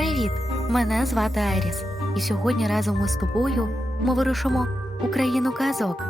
Привіт! Мене звати Айріс, і сьогодні разом із тобою ми вирушимо у країну казок.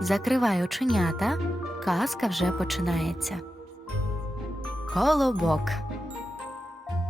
Закривай оченята, казка вже починається. Колобок.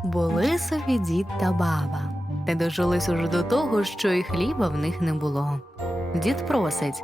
Були собі дід та баба. Та дожились уже до того, що і хліба в них не було. Дід просить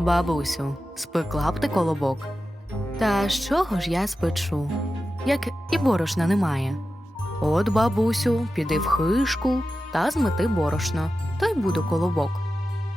Бабусю, спекла б ти колобок. Та з чого ж я спечу, як і борошна немає. От, бабусю, піди в хишку та змети борошно, то й буде колобок.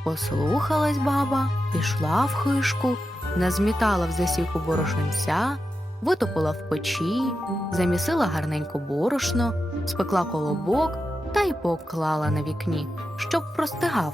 Послухалась баба, пішла в хишку, назмітала в засіку борошенця, витопила в печі, замісила гарненько борошно, спекла колобок та й поклала на вікні, щоб простигав.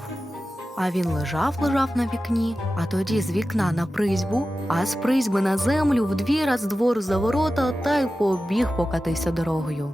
А він лежав, лежав на вікні, а тоді з вікна на призьбу, а з призьби на землю в двір, а з двору за ворота та й побіг покатися дорогою.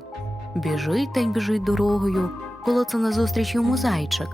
Біжить та й біжить дорогою, коли це назустріч йому зайчик.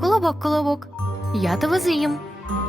Колобок, колобок, я тебе з'їм.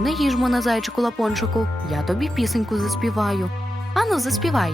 Не їж мене, зайчику лапончику, я тобі пісеньку заспіваю. Ану, заспівай.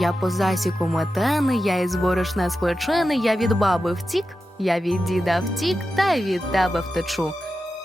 Я по засіку метений, я із борошна спечений, я від баби втік, я від діда втік, та й від тебе втечу.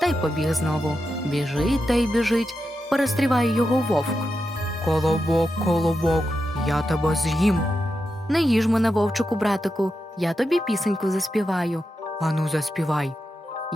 Та й побіг знову. Біжить та й біжить, перестріває його вовк. Колобок, колобок, я тебе з'їм. Не їж мене, вовчику, братику, я тобі пісеньку заспіваю. Ану, заспівай.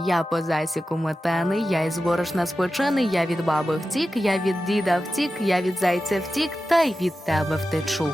Я по засіку метений, я із борошна спочений, я від баби втік, я від діда втік, я від зайця втік, та й від тебе втечу.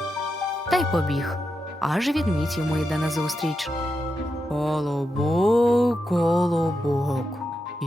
Та й побіг. Аж відмідь йому йде назустріч. Колобок, колобок,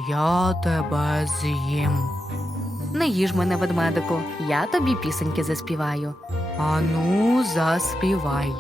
я тебе з'їм. Не їж мене, ведмедику, я тобі пісеньки заспіваю. Ану, заспівай.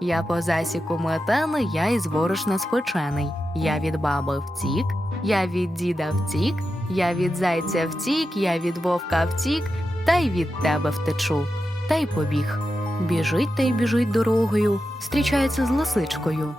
Я по засіку метений, я із борошна спечений. Я від баби втік, я від діда втік, я від зайця втік, я від вовка втік, та й від тебе втечу. Та й побіг. Біжить та й біжить дорогою, зустрічається з лисичкою.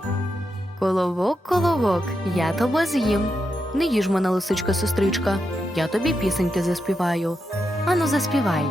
Коловок, коловок, я тебе з'їм. Не їж мене, лисичка, сестричка, я тобі пісеньки заспіваю. Ану, заспівай.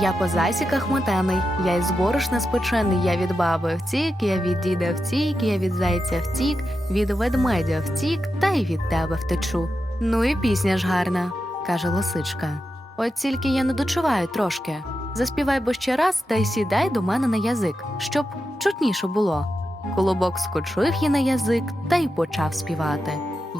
Я по засіках мотений, я із борошна спечений, я від баби втік, я від діда втік, я від зайця втік, від ведмедя втік, та й від тебе втечу. Ну і пісня ж гарна, каже лисичка. От тільки я не дочуваю трошки. Заспівай бо ще раз та й сідай до мене на язик, щоб чутніше було. Колобок скочив їй на язик та й почав співати.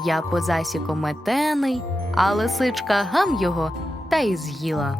Я по засіку метений, а лисичка гам його та й з'їла.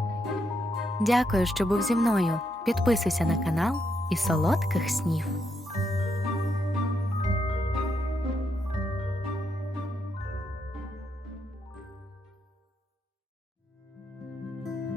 Дякую, що був зі мною. Підписуйся на канал і солодких снів.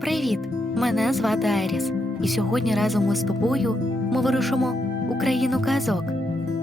Привіт! Мене звати Айріс, і сьогодні разом із тобою ми вирушимо у країну казок.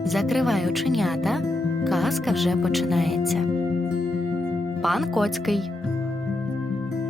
Закривай оченята, казка вже починається. Пан Коцький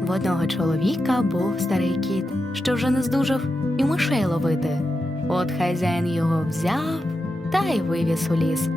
в одного чоловіка був старий кіт, що вже не здужав і мишей ловити. От хазяїн його взяв та й вивіз у ліс.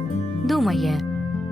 Думає,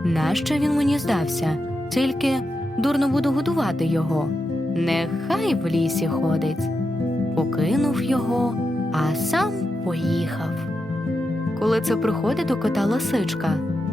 нащо він мені здався? Тільки дурно буду годувати його. Нехай в лісі ходить. Покинув його, а сам поїхав. Коли це приходить до кота лисичка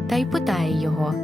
та й питає його,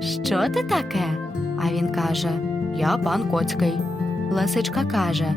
Що ти таке? А він каже Я пан Коцький. Лисичка каже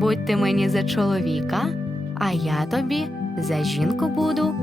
Будь ти мені за чоловіка, а я тобі за жінку буду.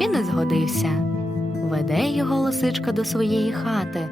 Він і згодився. Веде його лисичка до своєї хати.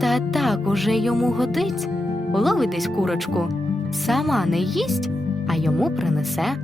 Та так уже йому годить. Уловить десь курочку, сама не їсть, а йому принесе.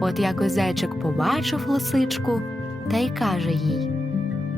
От якось зайчик побачив лисичку та й каже їй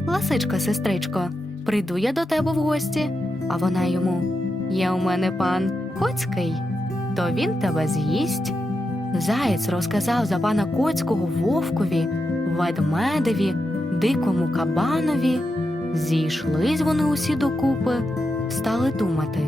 Лисичко, сестричко, прийду я до тебе в гості, а вона йому Є у мене пан Коцький, то він тебе з'їсть. Заєць розказав за пана Коцького вовкові, ведмедеві, дикому кабанові. Зійшлись вони усі докупи, стали думати,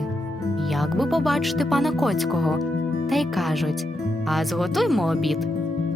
як би побачити пана Коцького, та й кажуть А зготуймо обід.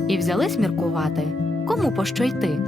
І взялись міркувати, кому по що йти.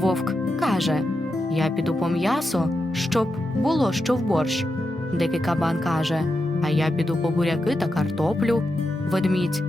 Вовк каже Я піду по м'ясо, щоб було що в борщ. Дикий кабан каже А я піду по буряки та картоплю. Ведмідь.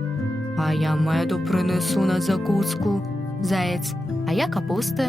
А я меду принесу на закуску. Заєць, а я капусти.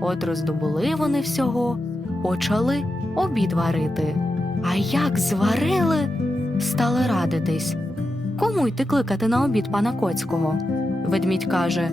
От роздобули вони всього, почали обід варити. А як зварили, стали радитись. Кому йти кликати на обід пана Коцького? Ведмідь каже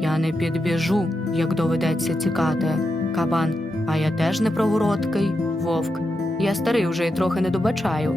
Я не підбіжу, як доведеться тікати. Кабан, а я теж не провороткий. Вовк. Я старий вже й трохи не добачаю.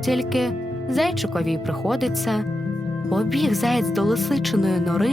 Тільки зайчикові приходиться. Побіг заєць до лисичиної нори,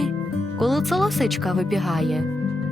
коли це лисичка вибігає.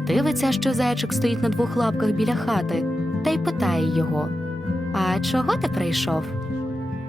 Дивиться, що зайчик стоїть на двох лапках біля хати, та й питає його А чого ти прийшов?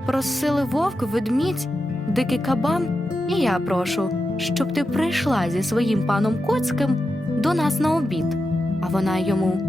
Просили вовк, ведмідь, дикий кабан, і я прошу, щоб ти прийшла зі своїм паном Коцьким до нас на обід. А вона йому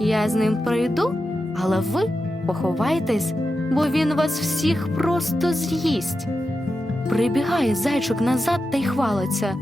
Я з ним прийду, але ви поховайтесь, бо він вас всіх просто з'їсть. Прибігає зайчик назад та й хвалиться.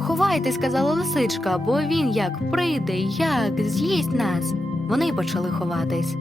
Ховайтесь, сказала лисичка, бо він як прийде, як з'їсть нас. Вони почали ховатись.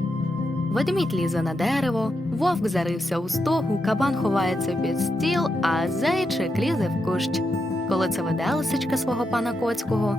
Ведмідь лізе на дерево, вовк зарився у стогу, кабан ховається під стіл, а зайчик лізе в кущ. Коли це веде лисичка свого пана Коцького,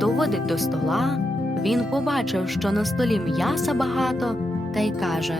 доводить до стола. Він побачив, що на столі м'яса багато, та й каже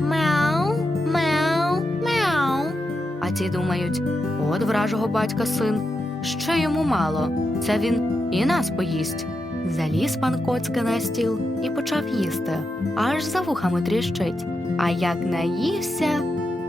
Мяу, мяу, мяу. А ті думають от вражого батька син, що йому мало, це він і нас поїсть. Заліз пан Коцька на стіл і почав їсти, аж за вухами тріщить. А як наївся,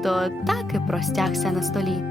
то так і простягся на столі.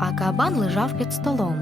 А кабан лежав під столом,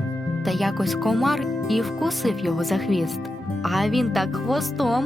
та якось комар і вкусив його за хвіст. А він так хвостом,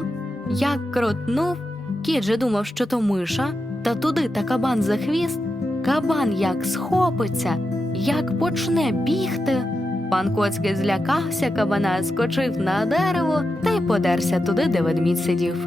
як крутнув, кіт же думав, що то миша, та туди та кабан за хвіст, кабан як схопиться, як почне бігти. Пан Коцький злякався кабана, скочив на дерево та й подерся туди, де ведмідь сидів.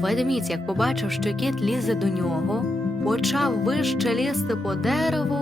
Ведмідь, як побачив, що кіт лізе до нього, почав вище лізти по дереву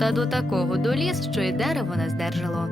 та до такого доліз, що й дерево не здержало.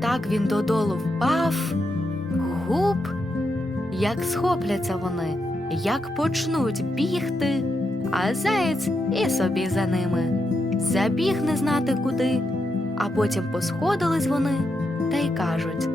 Так він додолу впав, гуп, як схопляться вони, як почнуть бігти, а заєць і собі за ними. Забіг не знати куди, а потім посходились вони та й кажуть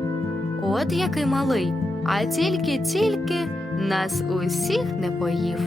От який малий, а тільки-тільки нас усіх не поїв.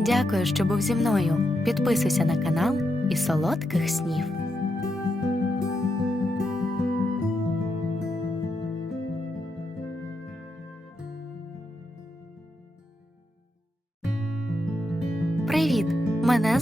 Дякую, що був зі мною. Підписуйся на канал і солодких снів.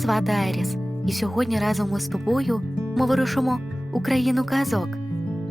Звати Айріс, і сьогодні разом із тобою ми вирушимо у країну казок.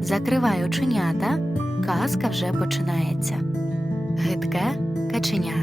Закривай оченята, казка вже починається. Гидке каченя.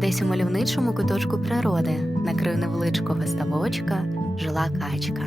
Десь у мальовничому куточку природи, на краю невеличкого ставочка, жила качка.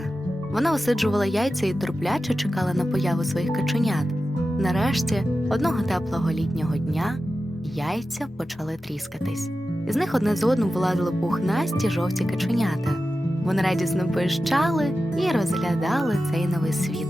Вона осиджувала яйця і терпляче чекала на появу своїх каченят. Нарешті, одного теплого літнього дня, яйця почали тріскатись. Із них одне з одним вилазили пухнасті жовті каченята. Вони радісно пищали і розглядали цей новий світ.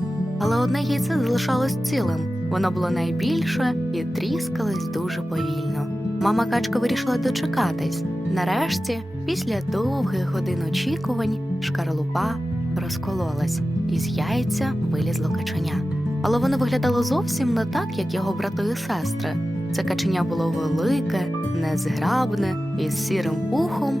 Але одне яйце залишалось цілим. Воно було найбільше і тріскалось дуже повільно. Мама качка вирішила дочекатись. Нарешті, після довгих годин очікувань, шкарлупа розкололась, і з яйця вилізло каченя. Але воно виглядало зовсім не так, як його брати і сестри. Це каченя було велике, незграбне із сірим пухом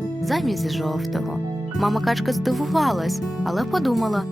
замість жовтого. Мама качка здивувалась, але подумала: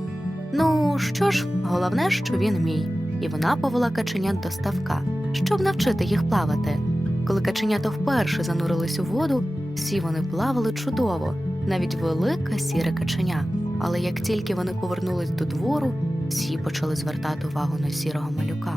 ну що ж, головне, що він мій, і вона повела каченят до ставка, щоб навчити їх плавати. Коли каченята вперше занурились у воду, всі вони плавали чудово, навіть велике сіре каченя. Але як тільки вони повернулись до двору, всі почали звертати увагу на сірого малюка.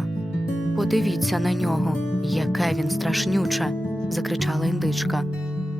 Подивіться на нього, яке він страшнюче, закричала індичка.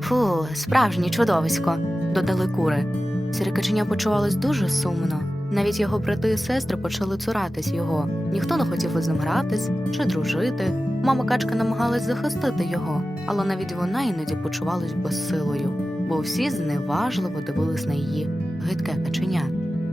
Фу, справжнє чудовисько, додали кури. Сіре каченя почувалось дуже сумно. Навіть його брати і сестри почали цуратись його. Ніхто не хотів із ним гратись чи дружити. Мама качка намагалась захистити його, але навіть вона іноді почувалась безсилою, бо всі зневажливо дивились на її гидке каченя.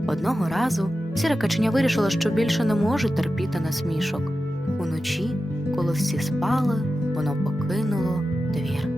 Одного разу сіре каченя вирішила, що більше не може терпіти насмішок. Уночі, коли всі спали, воно покинуло двір.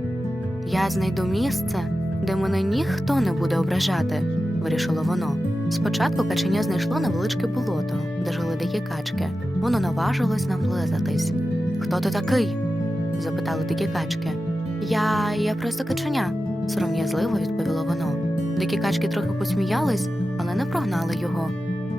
Я знайду місце, де мене ніхто не буде ображати, вирішило воно. Спочатку каченя знайшло невеличке болото, де жили дикі качки. Воно наважилось наблизитись. Хто ти такий? запитали дикі качки. Я. я просто каченя, сором'язливо відповіло воно. Дикі качки трохи посміялись, але не прогнали його.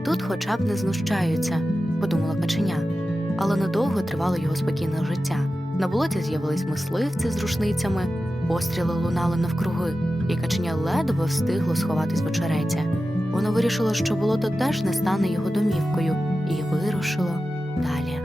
Тут хоча б не знущаються, подумала каченя. Але недовго тривало його спокійне життя. На болоті з'явились мисливці з рушницями, постріли лунали навкруги, і каченя ледве встигло сховатись в очереті. Воно вирішило, що болото теж не стане його домівкою, і вирушило далі.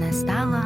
Настала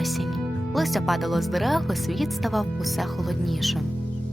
осінь. Листя падало з дерев, світ ставав усе холоднішим.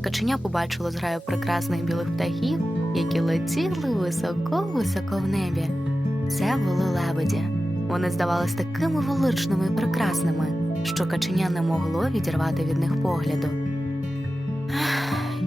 Каченя побачило зграю прекрасних білих птахів, які летіли високо-високо в небі. Це були лебеді. Вони здавались такими величними і прекрасними, що каченя не могло відірвати від них погляду.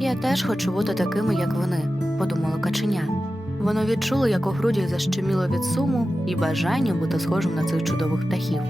Я теж хочу бути такими, як вони, подумало каченя. Воно відчуло, як у груді защеміло від суму і бажання бути схожим на цих чудових птахів.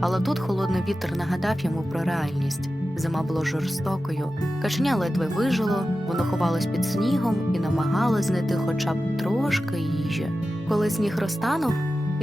Але тут холодний вітер нагадав йому про реальність. Зима була жорстокою, каченя ледве вижило, воно ховалось під снігом і намагалось знайти хоча б трошки їжі. Коли сніг розтанув,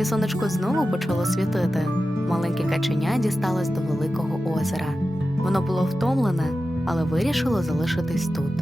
і сонечко знову почало світити, маленьке каченя дісталось до великого озера. Воно було втомлене, але вирішило залишитись тут.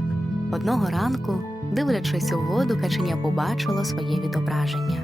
Одного ранку, дивлячись у воду, каченя побачило своє відображення.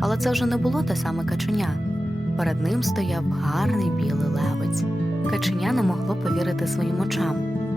Але це вже не було те саме каченя. Перед ним стояв гарний білий лебедь. Каченя не могло повірити своїм очам.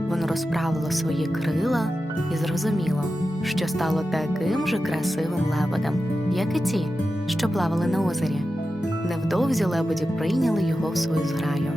Воно розправило свої крила і зрозуміло, що стало таким же красивим лебедем, як і ті, що плавали на озері. Невдовзі лебеді прийняли його в свою зграю.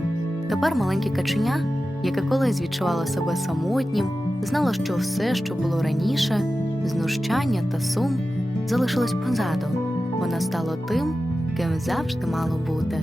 Тепер маленьке каченя, яке колись відчувало себе самотнім, знало, що все, що було раніше, знущання та сум, залишилось позаду. Вона стала тим, ким завжди мало бути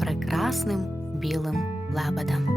прекрасним білим лебедем.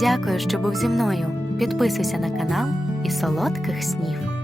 Дякую, що був зі мною. Підписуйся на канал і солодких снів.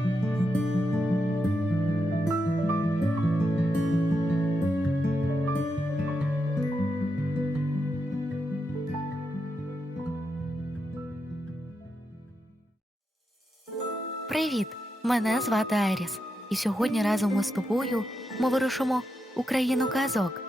Мене звати Айріс, і сьогодні разом ми з тобою ми вирушимо у країну казок.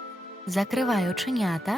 Закривай оченята,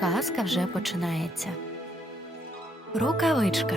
казка вже починається. Рукавичка.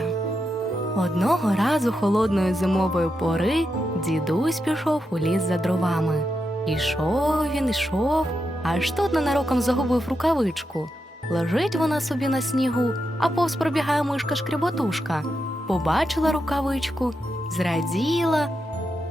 Одного разу холодної зимової пори дідусь пішов у ліс за дровами. Ішов він, ішов, аж тут ненароком загубив рукавичку. Лежить вона собі на снігу, а повз пробігає мишка шкріботушка. Побачила рукавичку, зраділа.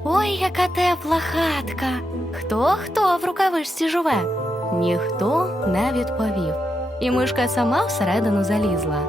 Ой, яка тепла хатка. Хто хто в рукавичці живе? Ніхто не відповів. І мишка сама всередину залізла.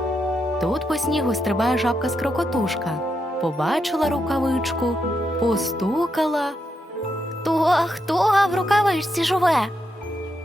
Тут по снігу стрибає жабка скрокотушка. Побачила рукавичку, постукала. Хто, хто в рукавичці живе?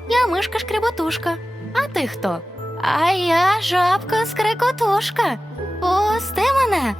Я мишка шкреботушка. А ти хто? А я жабка скрекотушка. Пусти мене.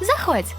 Заходь.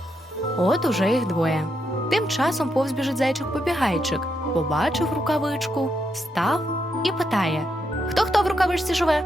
От уже їх двоє. Тим часом повз біжить зайчик побігайчик, побачив рукавичку, став і питає: Хто хто в рукавичці живе?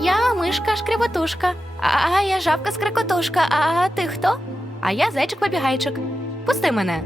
Я мишка шкреботушка, а я жабка скрекотушка, а ти хто? А я зайчик побігайчик. Пусти мене.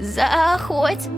Заходь.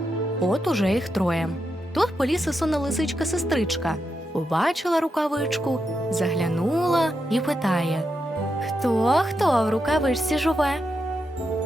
От уже їх троє. Тут по лісу суне лисичка сестричка. Побачила рукавичку, заглянула і питає: Хто хто в рукавичці живе?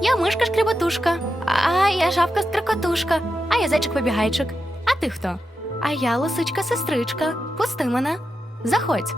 Я мишка шкреботушка, а я жабка скрекотушка, а я зайчик побігайчик. А ти хто? А я лисичка сестричка. Пусти мене. Заходь.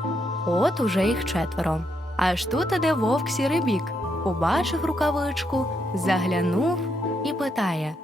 От уже їх четверо. Аж тут іде вовк сірий бік. Побачив рукавичку, заглянув і питає: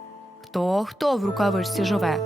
Хто хто в рукавичці живе?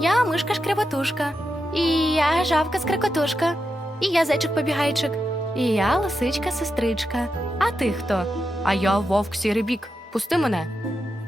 Я мишка шкреботушка, і я жавка скрекотушка, і я зайчик побігайчик, і я лисичка сестричка. А ти хто? А я вовк сірий бік. Пусти мене.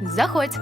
Заходь.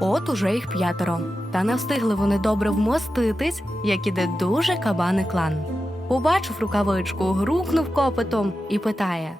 От уже їх п'ятеро. Та не встигли вони добре вмоститись, як іде дуже кабаний клан. Побачив рукавичку, грукнув копитом і питає: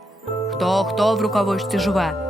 Хто хто в рукавичці живе?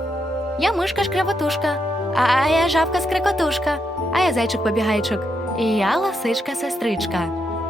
Я мишка шкряботушка, а я жабка скрикотушка, а я зайчик побігайчик, і я лисичка сестричка,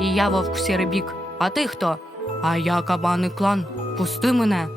і я вовк сірий бік. А ти хто? А я кабаний клан. Пусти мене.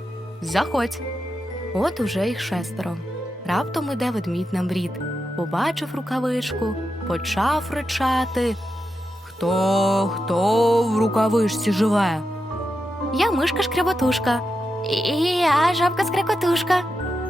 Заходь. От уже їх шестеро. Раптом іде ведмідь на брід. Побачив рукавичку, почав ричати. Хто, хто в рукавичці живе? Я мишка шкреботушка. І і я жабка скрекотушка.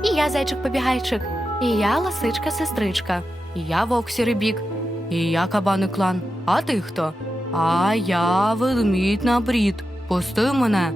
І я зайчик побігайчик. І я лисичка сестричка. І я вовк сірибік, і я кабаний клан. А ти хто? А я ведмідь на брід. Пусти мене.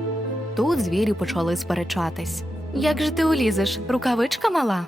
Тут звірі почали сперечатись. Як же ти улізеш? Рукавичка мала?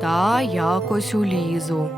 Та якось улізу.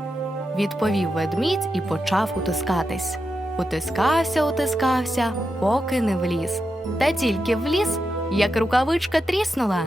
відповів ведмідь і почав утискатись. Утискався, утискався, поки не вліз. Та тільки вліз, як рукавичка тріснула.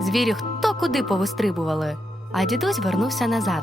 Звірі хто куди повистрибували, а дідусь вернувся назад,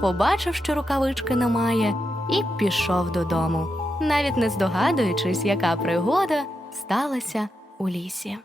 побачив, що рукавички немає, і пішов додому, навіть не здогадуючись, яка пригода сталася у лісі.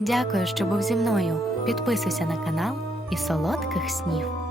Дякую, що був зі мною. Підписуйся на канал і солодких снів.